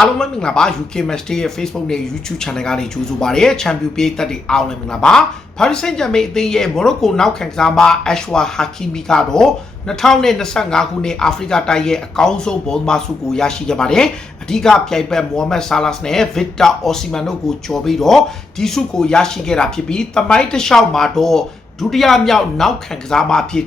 အားလုံးပဲမင်္ဂလာပါ UK Match Day ရဲ့ Facebook နဲ့ YouTube Channel ကနေကြိုဆိုပါရစေ။ Champion ပေးသက်တွေအားလုံးမင်္ဂလာပါ။ Paris Saint-Germain အသင်းရဲ့ Morocco နောက်ခံကစားမ Ashwa Hakimi ကတော့2025ခုနှစ်အာဖရိကတိုက်ရဲ့အကောင်းဆုံးဘောမဆုကိုရရှိခဲ့ပါတယ်။အဓိကပြိုင်ဘက် Mohamed Salah နဲ့ Victor Osimhen တို့ကိုကျော်ပြီးတော့ဒီဆုကိုရရှိခဲ့တာဖြစ်ပြီးတမိုင်းတစ်လျှောက်မှာတော့ဒုတိယမြောက်နောက်ခံကစားမအဖြစ်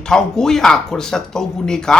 1983ခုနှစ်က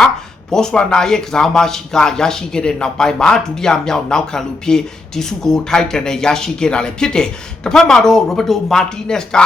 ဘော့စဝါနာရဲ့ကစားမရှိကရရှိခဲ့တဲ့နောက်ပိုင်းမှာဒုတိယမြောက်နောက်ခံလူဖြစ်ဒီစုကိုထိုက်တန်နဲ့ရရှိခဲ့တာလည်းဖြစ်တယ်။တစ်ဖက်မှာတော့ Roberto Martinez က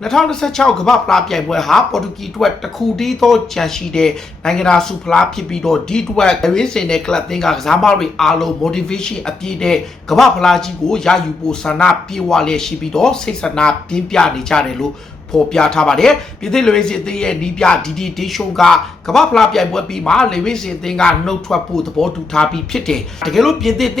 2026ကမ္ဘာဖလားပြိုင်ပွဲဟာပေါ်တူဂီအတွက်တစ်ခုတည်းသောချန်ရှိတဲ့နိုင်ငံသားစုဖလားဖြစ်ပြီးတော့ဒီအတွက်ရင်းစင်တဲ့ကလပ်သင်းကကစားမတွေအားလုံး motivation အပြည့်နဲ့ကမ္ဘာဖလားကြီးကိုရယူဖို့ဆန္ဒပြေဝလျက်ရှိပြီးတော့စိတ်ဆန္ဒပြင်းပြနေကြတယ်လို့ ဖော်ပြထားပါတယ်ပြည်သစ်လူဝင်းစင်အသင်းရဲ့နီးပြဒီဒီဒေရှုံကကမ္ဘာဖလားပြိုင်ပွဲပြီးမှလေဝင်းစင်အသင်းကနှုတ်ထွက်ဖို့သဘောတူထားပြီးဖြစ်တယ်တကယ်လို့ပြည်သစ်အသ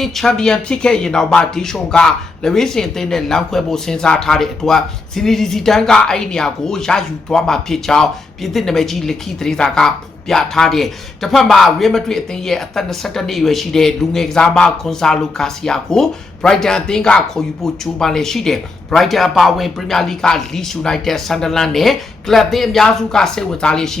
င်းချန်ပီယံဖြစ်ခဲ့ရင်တော့မှဒေရှုံကလေဝင်းစင်အသင်းနဲ့လမ်းခွဲဖို့စဉ်းစားထားတဲ့အတွက်ဇီနီဒီစီတန်ကအဲ့ဒီနေရာကိုရယူသွားမှာဖြစ်ကြောင်းပြည်သစ်နာမည်ကြီးလက်ခီသရေသာက ပြထားတဲ့တစ်ဖက်မှာ Real Madrid အသင်းရဲ့အသက်22နှစ်အရွယ်ရှိတဲ့လူငယ်ကစားမ Gonzalo Garcia ကို Brighton အသင်းကခေါ်ယူဖို့ကြိုးပမ်းလည်းရှိတယ်။ Brighton အပါအဝင် Premier League က Leeds United, Sunderland နဲ့ Club အသင်းအများစုကစိတ်ဝင်စားလျက်ရှိ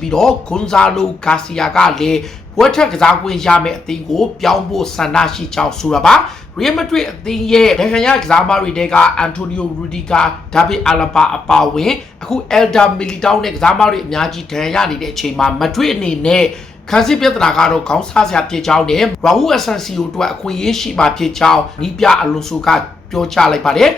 ပြီးတော့ Gonzalo Garcia ကလည်း ဘွဲထက်ကစားခွင့်ရမယ့်အသင်းကိုပြောင်းဖို့ဆန္ဒရှိကြောင်းဆိုတာပါ။ Real Madrid အသင်းရဲ့ဒဏ်ခံရကစားမတွေတဲက Antonio Rudiger, David Alaba အပါအဝင်အခု Elder Militao နဲ့ကစားမတွေအများကြီးဒဏ်ရနေတဲ့အချိန်မှာ Madrid အနေနဲ့ခန်းစစ်ပြဿနာကတော့ခေါင်းစားစရာဖြစ်ကြောင်းနဲ့ရာဟူအဆန်စီယိုအတွက်အခွင့်အရေးရှိမှဖြစ်ကြောင်းနီးပြအလွန်ဆိုက ပြောချလိုက်ပါတယ်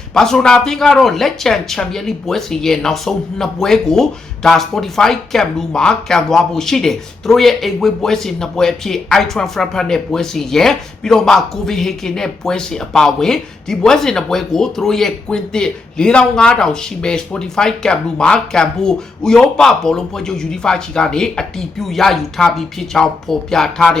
။ဘာဆိုနာအသင်းကတော့လက်ချန်ချန်ပီယံလိပွဲစီရဲ့နောက်ဆုံးနှစ်ပွဲကိုဒါ Spotify Camp Nou မှာကန်သွားဖို့ရှိတယ်။သူတို့ရဲ့အိမ်ပွဲပွဲစီနှစ်ပွဲအဖြစ် iTran Frankfurt နဲ့ပွဲစီရဲ့ပြီးတော့မှ Copenhagen နဲ့ပွဲစီအပါအဝင်ဒီပွဲစီနှစ်ပွဲကိုသူတို့ရဲ့ကွင်းသစ်4500ရှိမဲ့ Spotify Camp Nou မှာကန်ဖို့ဥရောပဘောလုံးဖွဲ့ချုပ် Unify ချီကနေအတီးပြုရယူထားပြီးဖြစ်ကြောင်းဖော်ပြထားတ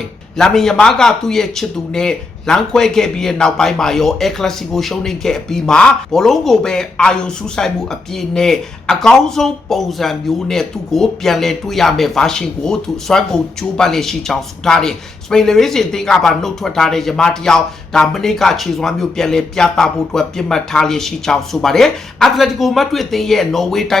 ယ်။လာမင်ယမားကသူ့ရဲ့ချစ်သူနဲ့လမ်းခွဲခဲ့ပြီးတဲ့နောက်ပိုင်းမှာရောအက်ကလစီကိုရှုံးနေခဲ့အပြီးမှာဘောလုံးကိုပဲအာယုံစူးစိုက်မှုအပြည့်နဲ့အကောင်းဆုံးပုံစံမျိုးနဲ့သူ့ကိုပြန်လည်တွေ့ရမယ့်ဗာရှင်ကိုသူစွမ်းကုန်ကြိုးပမ်းလေရှိချောင်းဆူထားတယ်စပိန်လေဝေးစင်အသင်းကပါနှုတ်ထွက်ထားတဲ့ယမတယောက်ဒါမနစ်ကခြေစွမ်းမျိုးပြန်လည်ပြသဖို့အတွက်ပြစ်မှတ်ထားလျက်ရှိချောင်းဆိုပါတယ်အက်တလက်တီကိုမတ်တွေ့အသင်းရဲ့နော်ဝေးတို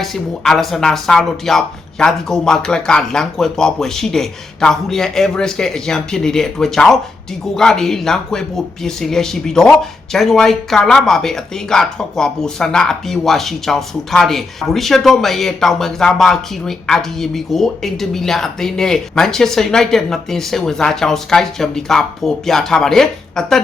က်စစ်မှုအာလဆနာဆာလိုတယောက်ရာဒီကုံမှာကလပ်ကလမ်းခွဲသွားပွဲရှိတယ်။ဒါဟူလီယန်အေဗရက်စ်ရဲ့အရန်ဖြစ်နေတဲ့အတွက်ကြောင့် ဒီကိုကနေလမ်းခွဲဖို့ပြင်ဆင်လျက်ရှိပြီးတော့ဇန်နဝါရီကာလမှာပဲအသင်းကထွက်ခွာဖို့ဆန္ဒအပြေးဝရှိကြောင်းဆိုထားတယ်။ဘူရီရှက်ဒေါမန်ရဲ့တောင်ပန်ကစားမခီရင်အာဒီယမီကိုအင်တာမီလန်အသင်းနဲ့မန်ချက်စတာယူနိုက်တက်နှစ်သင်းစိတ်ဝင်စားကြောင်း Sky Germany ကဖော်ပြထားပါတယ်။ အသက်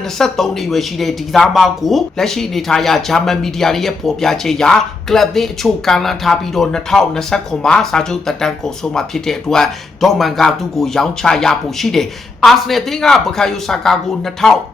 23နှစ်ရွယ်ရှိတဲ့ဒီသားမကိုလက်ရှိအနေထားအရဂျာမန်မီဒီယာတွေရဲ့ဖော်ပြချက်အရကလပ်သင်းအချို့ကမ်းလှမ်းထားပြီးတော့2029မှာစာချုပ်တက်တန်းကုန်ဆုံးမှာဖြစ်တဲ့အတွက်ဒေါ်မန်ကသူ့ကိုရောင်းချရဖို့ရှိတယ်။အာဆနယ်အသင်းကဘကာယိုဆာကာကို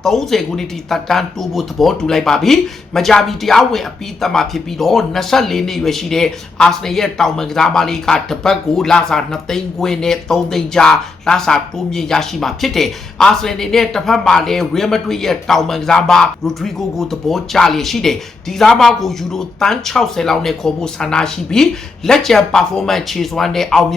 2030ခုနှစ်ထိတက်တန်းတိုးဖို့သဘောတူလိုက်ပါပြီ။မကြာမီတရားဝင်အပြီးသတ်မှဖြစ်ပြီးတော့24နှစ်ရွယ်ရှိတဲ့အာဆနယ်ရဲ့တောင်ပန်ကစားမလေးကတပတ်ကိုလာစာ2သိန်းခွဲနဲ့3သိန်းကြားလာစာတိုးမြင့်ရရှိမှာဖြစ်တယ်။အာဆနယ်အနေနဲ့တစ်ဖက်မှာလည်း Real Madrid ရဲ့တောင်ပန်ကစားမ Rodrigo ကိုသဘောကျလျက်ရှိတယ်။ဒီကစားမကိုယူရိုတန်း60လောက်နဲ့ခေါ်ဖို့ဆန္ဒရှိပြီးလက်ကျန် performance ခြေစွမ်းနဲ့အောင်မြ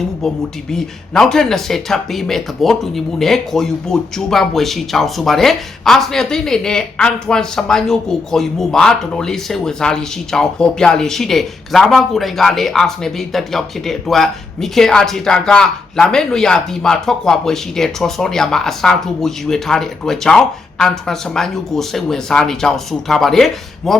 င်မှုပေါ်မူတည်ပြီးနောက်ထပ်20ထပ်ပေးမဲ့သဘောတူညီမှုနဲ့ခေါ်ယူဖို့ကြိုးပမ်းပွဲရှိကြောင်းဆိုပါတယ်။ Arsenal အသင်းအနေနဲ့ Antoine Semenyo ကိုခေါ်ယူမှုမှာတော်တော်လေးစိတ်ဝင်စားလိရှိကြောင်းဖော်ပြလေရှိတယ်။ကစားမကိုယ်တိုင်ကလည်း Arsenal ဘေးတက်တယောက်ဖြစ်တဲ့အတွက် Mikel Arteta ကလာမယ့်နွေရာသီမှာထွက်ခွာပွဲရှိတဲ့ Trossard မှာအစားထိုးဖို့ရည်ရွယ်ထားတဲ့အတွက်ကြောင့်အန်ထရန်စမန်ယိုကိုစိတ်ဝင်စားနေကြောင်းဆိုထားပါတယ်။မိုဟာ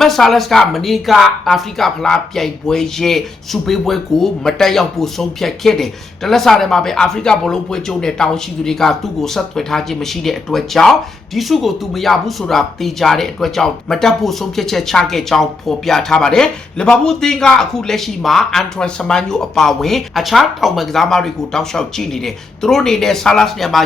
မက်ဆာလက်စ်ကမနီကအာဖရိကဖလားပြိုင်ပွဲရဲ့စူပေးပွဲကိုမတက်ရောက်ဖို့ဆုံးဖြတ်ခဲ့တယ်။တလက်စားထဲမှာပဲအာဖရိကဘောလုံးပွဲကျုံနဲ့တောင်းရှိသူတွေကသူ့ကိုဆက်သွယ်ထားခြင်းမရှိတဲ့အတွက်ကြောင့်ဒီစုကိုသူမရဘူးဆိုတာသိကြတဲ့အတွက်ကြောင့်မတက်ဖို့ဆုံးဖြတ်ချက်ချခဲ့ကြောင်းဖော်ပြထားပါတယ်။လီဗာပူးအသင်းကအခုလက်ရှိမှာအန်ထရန်စမန်ယိုအပါဝင်အခြားတောင်ပန်ကစားမတွေကိုတောက်လျှောက်ကြည့်နေတယ်။သူတို့အနေနဲ့ဆာလတ်ညမှာ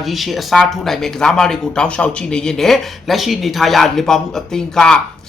ကြီးရှိအစားထိုးနိုင်မဲ့ကစားမတွေကိုတောက်လျှောက်ကြည့်နေရင်းနဲ့လက်ရှိနေထားရလီဗာပူးအသင်းက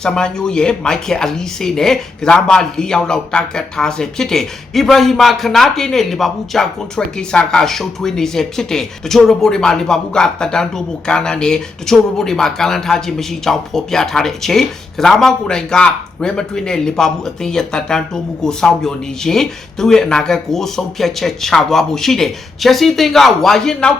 စမန်ညိုရဲ့မိုက်ကယ်အလီဆေးနဲ့ကစားမ၄ယောက်လောက်တာဂက်ထားဆဲဖြစ်တယ်။အီဘရာဟီမာခနာတေးနဲ့လီဗာပူးကြကွန်ထရက်ကိစ္စကရှုပ်ထွေးနေဆဲဖြစ်တယ်။တချို့ report တွေမှာလီဗာပူးကတက်တန်းတိုးဖို့ကမ်းလှမ်းတယ်။တချို့ report တွေမှာကမ်းလှမ်းထားခြင်းမရှိကြောင်းဖော်ပြထားတဲ့အချိန်ကစားမကိုယ်တိုင်က Real Madrid နဲ့လီဗာပူးအသင်းရဲ့တက်တန်းတိုးမှုကိုစောင့်မျှော်နေရင်သူ့ရဲ့အနာဂတ်ကိုဆုံးဖြတ်ချက်ချသွားဖို့ရှိတယ်။ Chelsea အသင်းကဝါရင်နောက်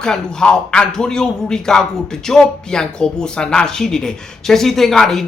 ခံလူဟောင်းအန်တိုနီယိုရူဒီကာကိုတကြော့ပြန်ခေါ်ဖို့ဆန္ဒရှိနေတယ်။ Chelsea အသင်းကနေ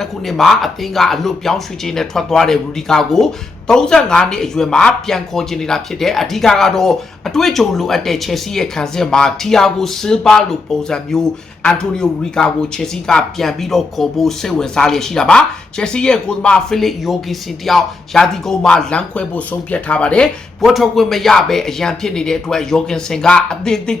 2022ခုနှစ်မှာအသင်းကအလွတ်ပြောင်းရွှေ့ခြင်းနဲ့ထွက်သွားတဲ့ရူဒီကာကို35နှစ်အရွယ်မှာပြန်ခေါ်ချင်နေတာဖြစ်တဲ့အဓိကကတော့အတွေ့အကြုံလိုအပ်တဲ့ Chelsea ရဲ့ခံစစ်မှာ Thiago Silva လိုပုံစံမျိုး Antonio Rudiger ကို Chelsea ကပြန်ပြီးတော့ခေါ်ဖို့စိတ်ဝင်စားလျက်ရှိတာပါ Chelsea ရဲ့ကိုယ်သမား Philip Jorgensen တယောက်ရာသီကုန်မှာလမ်းခွဲဖို့ဆုံးဖြတ်ထားပါတယ်ပွဲထွက်ခွင့်မရဘဲအရန်ဖြစ်နေတဲ့အတွက် Jorgensen ကအသင်းအသစ်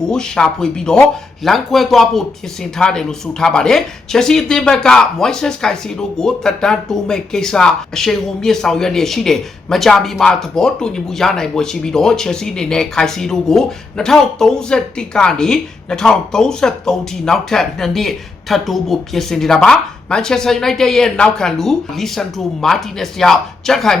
ကိုရှာဖွေပြီးတော့လမ်းခွဲသွားဖို့ပြင်ဆင်ထားတယ်လို့ဆိုထားပါတယ် Chelsea အသင်းဘက်က Moises Caicedo ကိုတက်တန်းတိုးမဲ့ကိစ္စအရှိန်ဟုန်မြင့်ဆောင်ရွက်လျက်ရှိတယ်မကြမီမှာသဘောတူညီမှုရနိုင်ပွဲရှိပြီးတော့ Chelsea အနေနဲ့ Caicedo ကို2031ကနေ2033ထိနောက်ထပ်2နှစ်ထပ်တိုးဖို့ပြင်ဆင်နေတာပါ Manchester United ရဲ့နောက်ခံလူ Lisandro Martinez ရောက်ကြက်ခိုင်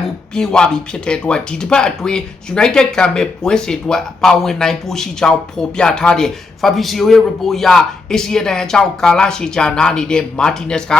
မှုပြေးဝပြီးဖြစ်တဲ့အတွက်ဒီတစ်ပတ်အတွင်း United ကံမဲ့ပွဲစဉ်အတွက်ပါဝင်နိုင်ဖို့ရှိကြောင်းဖော်ပြထားတဲ့ Fabrizio ရဲ့ report အရ ACL တန်အကြောင်းကာလရှည်ကြာနားနေတဲ့ Martinez က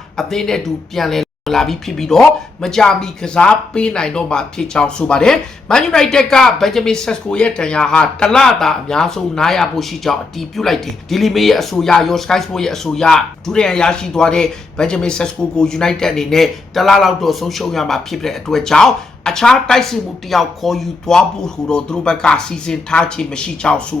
အသင်းနဲ့အတူပြန်လည် လာပြီးဖြစ်ပြီးတော့မကြမီကစားပေးနိုင်တော့မှဖြစ်ကြောင်းဆိုပါတယ်။ Man United က Benjamin Sesko ရဲ့တန်ရာဟာတလတာအများဆုံးနားရဖို့ရှိကြောင်းအတည်ပြုလိုက်တယ်။ Daily Mail ရဲ့အဆိုအရရော Sky Sport ရဲ့အဆိုအရဒုတိယရရှိသွားတဲ့ Benjamin Sesko ကို United အနေနဲ့တလလောက်တော့ဆုံးရှုံးရမှာဖြစ်တဲ့အတွက်ကြောင့် အခြားတိုက်စစ်မှုတယောက်ခေါ်ယူသွားဖို့ဟိုတော့သူတို့ဘက်ကစီစဉ်ထားခြင်းမရှိကြောင်းဆို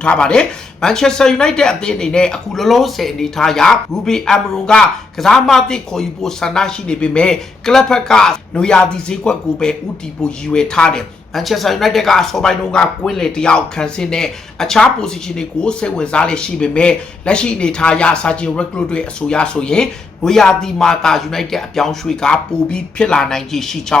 ထားပါတယ်။ Manchester United အသင်းအနေနဲ့အခုလောလောဆယ်အနေထားအရ Ruby Amron ကကစားမသစ်ခေါ်ယူဖို့ဆန္ဒရှိနေပေမဲ့ကလပ်ဘက်ကနွေရာသီဈေးကွက်ကိုပဲဥတီဖို့ရည်ရွယ်ထားတယ်။ Manchester United ကအစောပိုင်းတုန်းကကွင်းလေတယောက်ခံစစ်နဲ့အခြား position တွေကိုစိတ်ဝင်စားလေရှိပေမဲ့လက်ရှိအနေထားအရ Sergio Roberto တွေအဆိုအရဆိုရင် ဝေယာတီမာတာ United အပြောင်းရွှေ့ကပိုပြီးဖြစ်လာနိုင်ခြေရှိကြော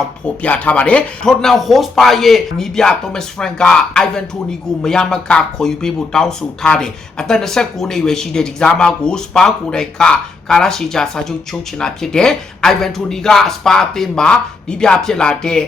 င်းဖော်ပြထားပါတယ်။ Tottenham Hotspur ရဲ့မိပြ Thomas Frank က Ivan Toney ကိုမရမကခေါ်ယူပေးဖို့တောင်းဆိုထားတယ်။အသက်29နှစ်အရွယ်ရှိတဲ့ဒီကစားမကို Spa ကိုယ်တိုင်ကကာလာရှိကြစာချုပ်ချုပ်ချင်တာဖြစ်တဲ့ Ivan Toney က Spa အသင်းမှာနီးပြဖြစ်လာတဲ့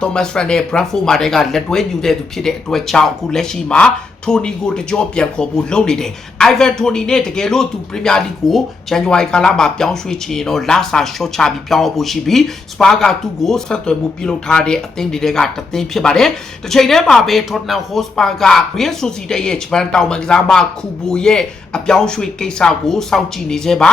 Thomas Frank နဲ့ Brentford မှာတည်းကလက်တွဲညူတဲ့သူဖြစ်တဲ့အတွက်ကြောင့်အခုလက်ရှိမှာ ထိုနီကိုတကြောပြန်ခေါ်ဖို့လုပ်နေတယ်။ Ivan Toney နဲ့တကယ်လို့သူပရီးမီးယားလိကိုဇန်နဝါရီကာလမှာပြောင်းရွှေ့ချင်ရင်တော့လစာရှော့ချပြီးပြောင်းဖို့ရှိပြီး Spa ကသူ့ကိုဆက်သွယ်မှုပြုလုပ်ထားတဲ့အသင်းတွေကတသင်းဖြစ်ပါတယ်။တစ်ချိန်တည်းမှာပဲ Tottenham Hotspur က Real Sociedad ရဲ့ဂျပန်တောင်ပန်ကစားမခူဘိုရဲ့အပြောင်းရွှေ့ကိစ္စကိုစောင့်ကြည့်နေစေပါ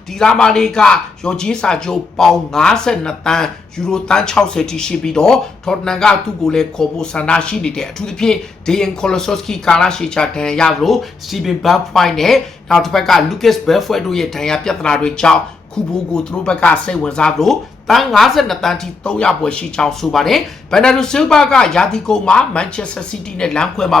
ဒီကစားမလေးကရော်ဂျီစာချုပ်ပေါင်52တန်းယူရိုတန်း60တိရှိပြီးတော့ Tottenham ကသူ့ကိုလည်းခေါ်ဖို့ဆန္ဒရှိနေတယ်အထူးသဖြင့် Dejan Kolosowski ကာလာရှီချာဒဏ်ရာရလို့ Steven Bergwijn နဲ့နောက်တစ်ဖက်က Lucas Belfort တို့ရဲ့ဒဏ်ရာပြဿနာတွေကြောင့်ခုဘူကိုသူတို့ဘက်ကစိတ်ဝင်စားလို့ တန်း52တန်းထိ300ပွဲရှိချောင်းဆိုပါတယ်ဘန်နာဒိုဆီလ်ဗာကယာတီကုံမှာမန်ချက်စတာစီးတီးနဲ့လမ်းခွဲမှာ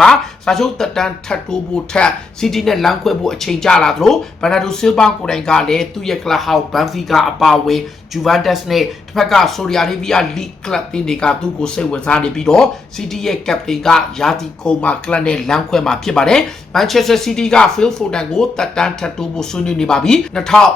ပါစာချုပ်တက်တန်းထပ်တိုးဖို့ထက်စီးတီးနဲ့လမ်းခွဲဖို့အချိန်ကြာလာသလိုဘန်နာဒိုဆီလ်ဗာကိုယ်တိုင်ကလည်းသူ့ရဲ့ကလပ်ဟောက်ဘန်ဖီကာအပါအဝင်ဂျူဗန်တက်စ်နဲ့တစ်ဖက်ကဆိုရီယာရေဗီးယားလိကလပ်တင်းတွေကသူ့ကိုစိတ်ဝင်စားနေပြီးတော့စီးတီးရဲ့ကပတိန်ကယာတီကုံမှာကလပ်နဲ့လမ်းခွဲမှာဖြစ်ပါတယ်မန်ချက်စတာစီးတီးကဖီလ်ဖိုဒန်ကိုတက်တန်းထပ်တိုးဖို့ဆွေးနွေးနေပါပြီ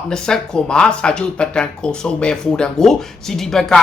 2029မှာစာချုပ်တက်တန်းကုံဆုံးမဲ့ဖိုဒန်ကိုစီတီဘက်က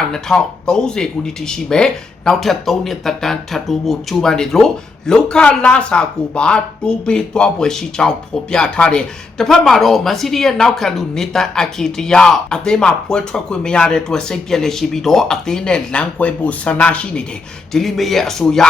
2030ခုနှစ်ထိရှိမဲ့နောက်ထပ်3နှစ်သက်တမ်းထပ်တိုးဖို့ကြိုးပမ်းနေသလိုလောက်ခလာစာကိုပါတိုးပေးသွားပွဲရှိကြောင်းဖော်ပြထားတယ်။တစ်ဖက်မှာတော့မန်စီးတီးရဲ့နောက်ခံလူနေတန်အခေတယောက်အသင်းမှာပွဲထွက်ခွင့်မရတဲ့အတွက်စိတ်ပြက်လက်ရှိပြီးတော့အသင်းနဲ့လမ်းခွဲဖို့ဆန္ဒရှိနေတယ်။ဒီလီမေရဲ့အဆိုအရ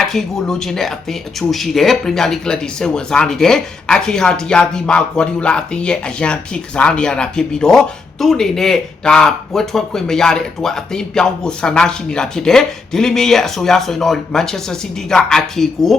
အခီကိုလိုချင်တဲ့အသင်းအချို့ရှိတယ်ပရီးမီးယားလိဂ်ကလပ်တီစိတ်ဝင်စားနေတယ်အခီဟာဒီယာဒီမှာဂွာဒီယိုလာအသင်းရဲ့အရန်ဖြစ်ကစားနေရတာဖြစ်ပြီးတော့သူ့အနေနဲ့ဒါပွဲထွက်ခွင့်မရတဲ့အတွက်အသင်းပြောင်းဖို့ဆန္ဒရှိနေတာဖြစ်တယ်ဒီလီမေရဲ့အဆိုအရဆိုရင်တော့မန်ချက်စတာစီးတီးကအခီကို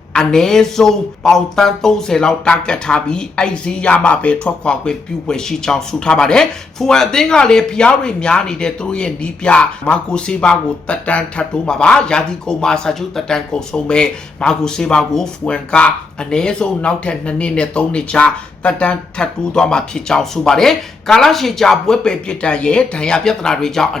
အနည်းဆုံးပေါင်တန်း30လောက်တာဂက်ထားပြီးအဲ့ဈေးရမှပဲထွက်ခွာခွင့်ပြုပွဲရှိကြောင်းဆိုထားပါတယ်။ဖူဝမ်အသင်းကလည်းဖျားတွေများနေတဲ့သူတို့ရဲ့နီးပြမာကိုဆေးဘာကိုတက်တန်းထပ်တိုးမှာပါ။ယာဒီကုံမှာစာချုပ်တက်တန်းကုန်ဆုံးမဲ့မာကိုဆေးဘာကိုဖူဝမ်က အနည်းဆုံးနောက်ထပ်2နှစ်နဲ့3နှစ်ကြာတက်တန်းထပ်တိုးသွားမှာဖြစ်ကြောင်းဆိုပါတယ်။ကာလရှည်ကြာပွဲပယ်ပြစ်တန်ရဲ့ဒဏ်ရာပြဿနာတွေကြောင့်အ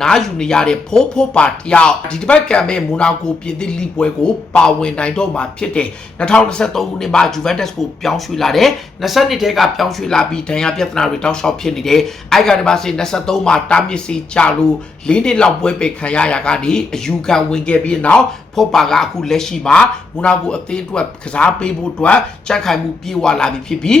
နားယူနေရတဲ့ဖိုးဖိုးပါတယောက်ဒီတစ်ပတ်ကံမဲ့မူနာကိုပြည်သစ်လိပွဲကိုပါဝင်နိုင်တော့မှာဖြစ်တယ်။2023ခုနှစ်မှာ Juventus ကိုပြောင်းရွှေ့လာတယ်20နှစ်တည်းကပြောင်းရွှေ့လာပြီးဒဏ်ရာပြဿနာတွေတောက်လျှောက်ဖြစ်နေတယ်အိုက်ကနေပါစေ23မှာတာမြစ်စီကြလို့၄နှစ်လောက်ပွဲပေခံရရာကနေအယူခံဝင်ခဲ့ပြီးနောက် ဖော့ပါကအခုလက်ရှိမှာမူနာကိုအသင်းအတွက်ကစားပေးဖို့အတွက်ကြက်ခိုင်မှုပြေဝလာပြီဖြစ်ပြီး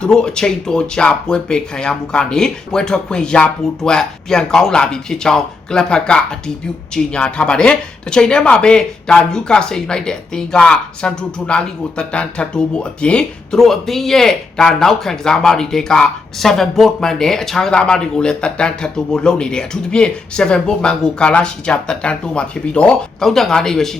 သူတို့အချိန်တော်ကြာပွဲပေခံရမှုကနေပွဲထွက်ခွင့်ရဖို့အတွက်ပြန်ကောင်းလာပြီဖြစ်ကြောင်း ကလပ်ဖက်ကအတည်ပြုကြေညာထားပါတယ်။တစ်ချိန်တည်းမှာပဲဒါ Newcastle United အသင်းက Central Tonali ကိုတက်တန်းထပ်တိုးဖို့အပြင်သူတို့အသင်းရဲ့ဒါနောက်ခံကစားမတွေတဲက7 Boardman နဲ့အခြားကစားမတွေကိုလည်းတက်တန်းထပ်တိုးဖို့လုပ်နေတယ်အထူးသဖြင့်7 Boardman ကိုကာလာရှိကြတက်တန်းတိုးမှာဖြစ်ပြီးတော့35နှစ်ရွယ်ရှိ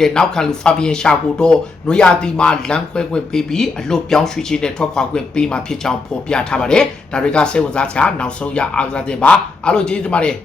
တဲ့နောက်ခံလူ Fabian Shago တို့နွေရာသီမှာလမ်းခွဲခွင့်ပေးပြီးအလွတ်ပြောင်းရွှေ့ခြင်းနဲ့ထွက်ခွာခွင့်ပေးမှာဖြစ်ကြောင်းဖော်ပြထားပါတယ်ဒါတွေကစိတ်ဝင်စားစရာနောက်ဆုံးရအားကစားတင်ပါအားလုံးကျေးဇူးတင်ပါတယ်